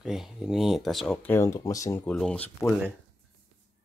Oke, ini tes oke untuk mesin gulung spool ya.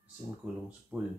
Mesin gulung spool.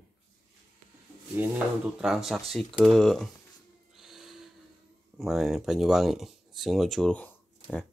Ini untuk transaksi ke mana ini Banyuwangi, Singojuru. Ya.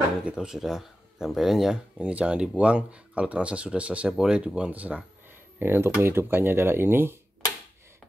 Ini kita sudah tempelin ya. Ini jangan dibuang. Kalau transaksi sudah selesai boleh dibuang terserah. Ini untuk menghidupkannya adalah ini.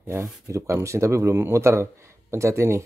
Ya, hidupkan mesin tapi belum muter. Pencet ini.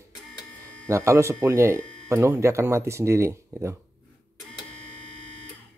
Nah, kalau spoolnya penuh dia akan mati sendiri gitu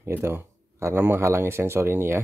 gitu. Karena menghalangi sensor ini ya.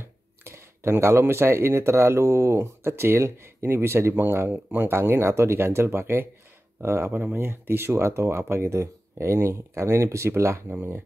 Dan kalau misalnya ini terlalu kecil ini bisa dimengkangin atau diganjel pakai uh, apa namanya tisu atau apa gitu. Ya ini karena ini besi belah namanya.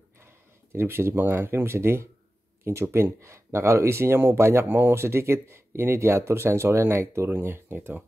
Jadi bisa dimengkangin bisa dikincupin. Nah kalau isinya mau banyak mau sedikit ini diatur sensornya naik turunnya gitu.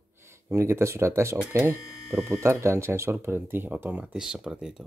Ini kita sudah tes oke okay, berputar dan sensor berhenti otomatis seperti itu.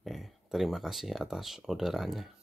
Oke terima kasih atas orderannya